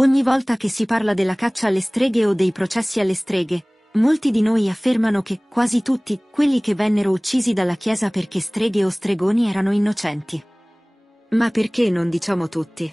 Ogni volta che si parla della caccia alle streghe o dei processi alle streghe, molti di noi affermano che, quasi tutti, quelli che vennero uccisi dalla Chiesa perché streghe o stregoni erano innocenti. Ma perché non diciamo tutti?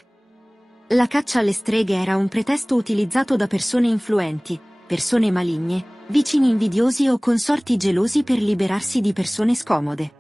La caccia alle streghe era un pretesto utilizzato da persone influenti, persone maligne, vicini invidiosi o consorti gelosi per liberarsi di persone scomode.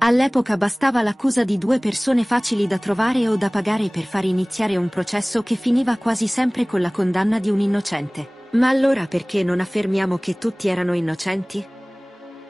All'epoca bastava l'accusa di due persone facili da trovare o da pagare per far iniziare un processo che finiva quasi sempre con la condanna di un innocente. Ma allora perché non affermiamo che tutti erano innocenti?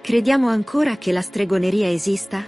Crediamo ancora che la stregoneria esista?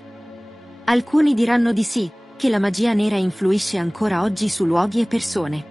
Alcuni diranno di sì, che la magia nera influisce ancora oggi su luoghi e persone.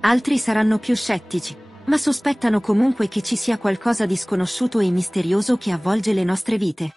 Altri saranno più scettici, ma sospettano comunque che ci sia qualcosa di sconosciuto e misterioso che avvolge le nostre vite.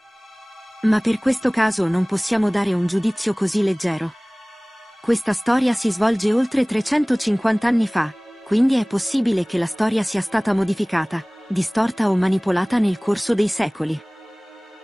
Ma per questo caso non possiamo dare un giudizio così leggero. Questa storia si svolge oltre 350 anni fa, quindi è possibile che la storia sia stata modificata, distorta o manipolata nel corso dei secoli.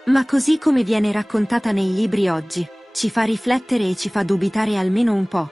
Ma così come viene raccontata nei libri oggi, ci fa riflettere e ci fa dubitare almeno un po'.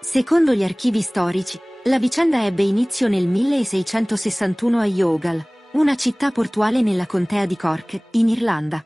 Secondo gli archivi storici, la vicenda ebbe inizio nel 1661 a Youghal, una città portuale nella contea di Cork, in Irlanda.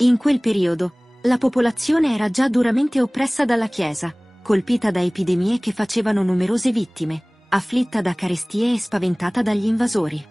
In quel periodo, la popolazione era già duramente oppressa dalla Chiesa, colpita da epidemie che facevano numerose vittime, afflitta da carestie e spaventata dagli invasori.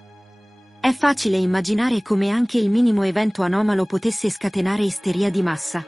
È facile immaginare come anche il minimo evento anomalo potesse scatenare isteria di massa.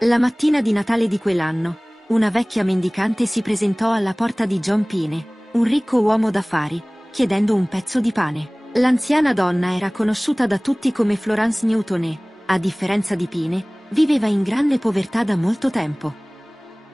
La mattina di Natale di quell'anno, una vecchia mendicante si presentò alla porta di John Pine, un ricco uomo d'affari, chiedendo un pezzo di pane. L'anziana donna era conosciuta da tutti come Florence Newton e, a differenza di Pine, viveva in grande povertà da molto tempo.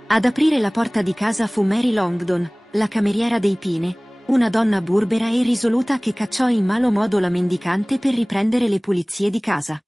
Ad aprire la porta di casa fu Mary Longdon, la cameriera dei Pine, una donna burbera e risoluta che cacciò in malo modo la mendicante per riprendere le pulizie di casa.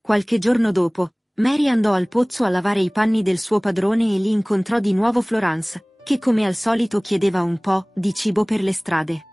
Qualche giorno dopo, Mary andò al pozzo a lavare i panni del suo padrone e lì incontrò di nuovo Florence, che come al solito chiedeva un po' di cibo per le strade.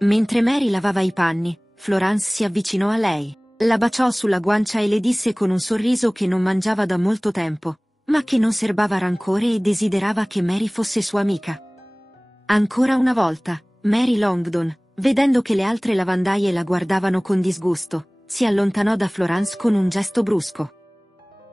Mentre Mary lavava i panni, Florence si avvicinò a lei. La baciò sulla guancia e le disse con un sorriso che non mangiava da molto tempo, ma che non serbava rancore e desiderava che Mary fosse sua amica. Ancora una volta, Mary Longdon, vedendo che le altre lavandaie la guardavano con disgusto, si allontanò da Florence con un gesto brusco.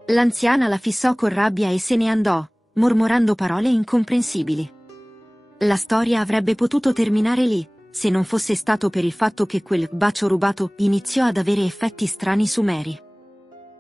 L'anziana la fissò con rabbia e se ne andò, mormorando parole incomprensibili. La storia avrebbe potuto terminare lì, se non fosse stato per il fatto che quel bacio rubato iniziò ad avere effetti strani su Mary.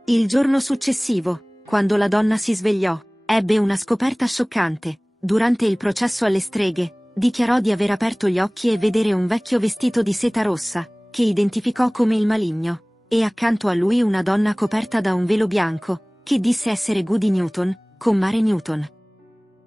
Il giorno successivo, quando la donna si svegliò, ebbe una scoperta scioccante. Durante il processo alle streghe, dichiarò di aver aperto gli occhi e vedere un vecchio vestito di seta rossa, che identificò come il maligno, e accanto a lui una donna coperta da un velo bianco, che disse essere Goody Newton, con Mare Newton.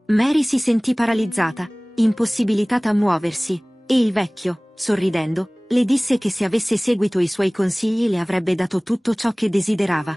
Mary si sentì paralizzata, impossibilitata a muoversi, e il vecchio, sorridendo, le disse che se avesse seguito i suoi consigli le avrebbe dato tutto ciò che desiderava.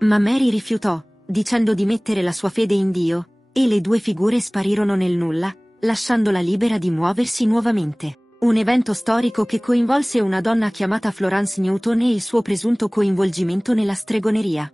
Ma Mary rifiutò, dicendo di mettere la sua fede in Dio, e le due figure sparirono nel nulla, lasciandola libera di muoversi nuovamente. Un evento storico che coinvolse una donna chiamata Florence Newton e il suo presunto coinvolgimento nella stregoneria.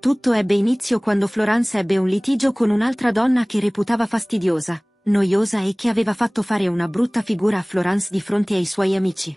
Tutto ebbe inizio quando Florence ebbe un litigio con un'altra donna che reputava fastidiosa, noiosa e che aveva fatto fare una brutta figura a Florence di fronte ai suoi amici.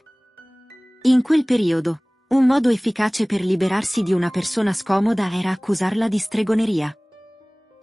In quel periodo, un modo efficace per liberarsi di una persona scomoda era accusarla di stregoneria.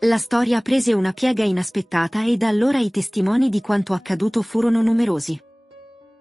La storia prese una piega inaspettata e da allora i testimoni di quanto accaduto furono numerosi.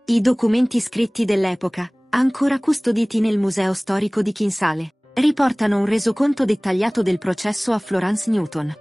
I documenti scritti dell'epoca, ancora custoditi nel Museo Storico di Kinsale, riportano un resoconto dettagliato del processo a Florence Newton.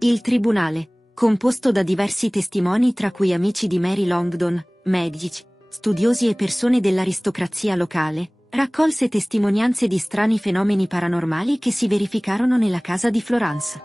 Il tribunale, composto da diversi testimoni tra cui amici di Mary Longdon, medici, studiosi e persone dell'aristocrazia locale, raccolse testimonianze di strani fenomeni paranormali che si verificarono nella casa di Florence.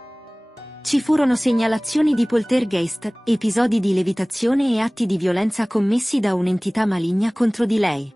Ci furono segnalazioni di poltergeist, episodi di levitazione e atti di violenza commessi da un'entità maligna contro di lei.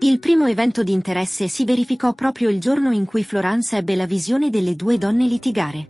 Il primo evento di interesse si verificò proprio il giorno in cui Florence ebbe la visione delle due donne litigare.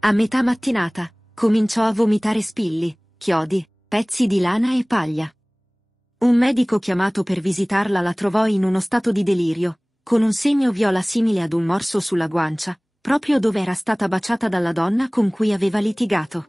A metà mattinata, Cominciò a vomitare spilli, chiodi, pezzi di lana e paglia. Un medico chiamato per visitarla la trovò in uno stato di delirio, con un segno viola simile ad un morso sulla guancia, proprio dove era stata baciata dalla donna con cui aveva litigato.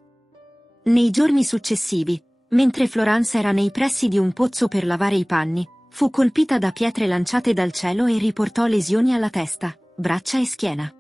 Nei giorni successivi, mentre Florence era nei pressi di un pozzo per lavare i panni, fu colpita da pietre lanciate dal cielo e riportò lesioni alla testa, braccia e schiena.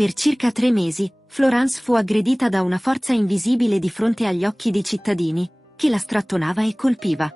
Per circa tre mesi, Florence fu aggredita da una forza invisibile di fronte agli occhi dei cittadini, che la strattonava e colpiva.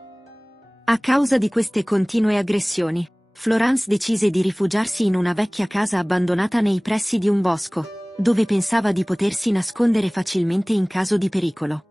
A causa di queste continue aggressioni, Florence decise di rifugiarsi in una vecchia casa abbandonata nei pressi di un bosco, dove pensava di potersi nascondere facilmente in caso di pericolo.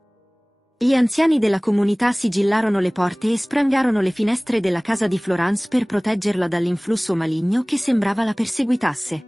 Gli anziani della comunità sigillarono le porte e sprangarono le finestre della casa di Florence per proteggerla dall'influsso maligno che sembrava la perseguitasse.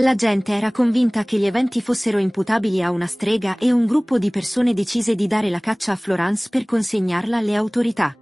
La gente era convinta che gli eventi fossero imputabili a una strega e un gruppo di persone decise di dare la caccia a Florence per consegnarla alle autorità.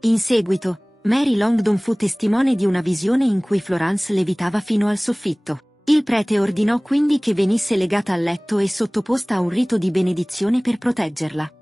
In seguito, Mary Longdon fu testimone di una visione in cui Florence levitava fino al soffitto. Il prete ordinò quindi che venisse legata al letto e sottoposta a un rito di benedizione per proteggerla.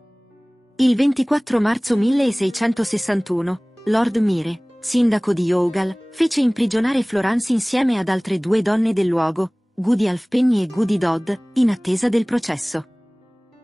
Il 24 marzo 1661, Lord Mire, sindaco di Youghal, fece imprigionare Florence insieme ad altre due donne del luogo, Goody Alfpenny e Goody Dodd, in attesa del processo.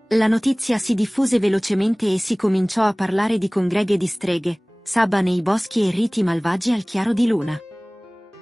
La notizia si diffuse velocemente e si cominciò a parlare di congreghe di streghe, sabba nei boschi e riti malvagi al chiaro di luna.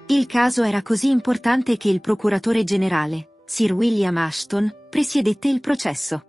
Il caso era così importante che il procuratore generale, Sir William Ashton, presiedette il processo.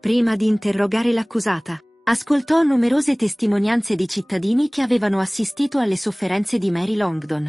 Prima di interrogare l'accusata, ascoltò numerose testimonianze di cittadini che avevano assistito alle sofferenze di Mary Longdon.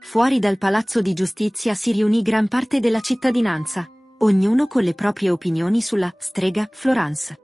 Fuori dal palazzo di giustizia si riunì gran parte della cittadinanza, ognuno con le proprie opinioni sulla strega Florence.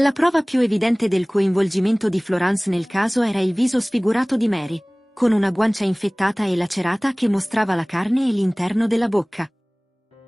La prova più evidente del coinvolgimento di Florence nel caso era il viso sfigurato di Mary, con una guancia infettata e lacerata che mostrava la carne e l'interno della bocca.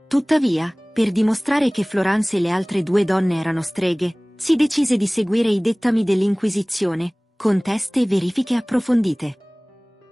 Tuttavia, per dimostrare che Florence e le altre due donne erano streghe, si decise di seguire i dettami dell'Inquisizione, con test e verifiche approfondite.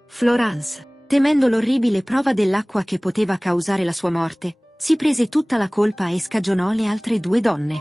Florence, temendo l'orribile prova dell'acqua che poteva causare la sua morte, si prese tutta la colpa e scagionò le altre due donne.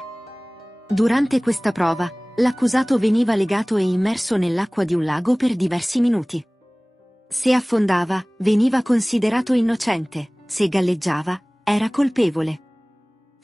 Durante questa prova, l'accusato veniva legato e immerso nell'acqua di un lago per diversi minuti. Se affondava, veniva considerato innocente, se galleggiava, era colpevole.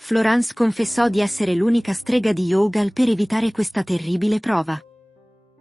Florence confessò di essere l'unica strega di Youghal per evitare questa terribile prova.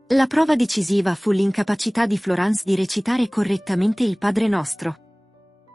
La prova decisiva fu l'incapacità di Florence di recitare correttamente il Padre Nostro.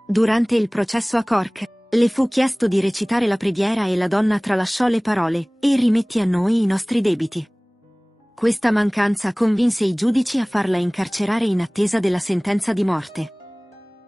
Durante il processo a Cork, le fu chiesto di recitare la preghiera e la donna tralasciò le parole, e rimetti a noi i nostri debiti. Questa mancanza convinse i giudici a farla incarcerare in attesa della sentenza di morte.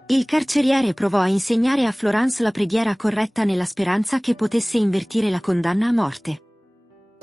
Il carceriere provò a insegnare a Florence la preghiera corretta nella speranza che potesse invertire la condanna a morte.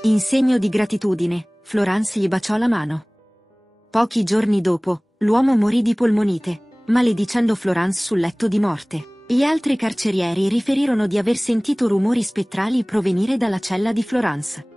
In segno di gratitudine, Florence gli baciò la mano. Pochi giorni dopo, l'uomo morì di polmonite, maledicendo Florence sul letto di morte. Gli altri carcerieri riferirono di aver sentito rumori spettrali provenire dalla cella di Florence.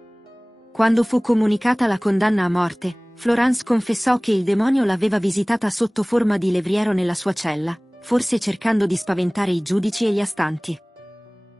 Quando fu comunicata la condanna a morte, Florence confessò che il demonio l'aveva visitata sotto forma di levriero nella sua cella, forse cercando di spaventare i giudici e gli astanti.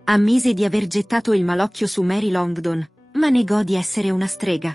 Ammise di aver gettato il malocchio su Mary Longdon, ma negò di essere una strega.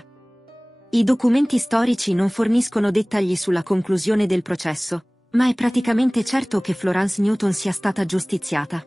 I documenti storici non forniscono dettagli sulla conclusione del processo, ma è praticamente certo che Florence Newton sia stata giustiziata.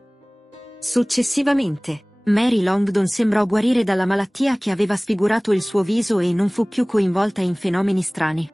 Successivamente, Mary Longdon sembrò guarire dalla malattia che aveva sfigurato il suo viso e non fu più coinvolta in fenomeni strani.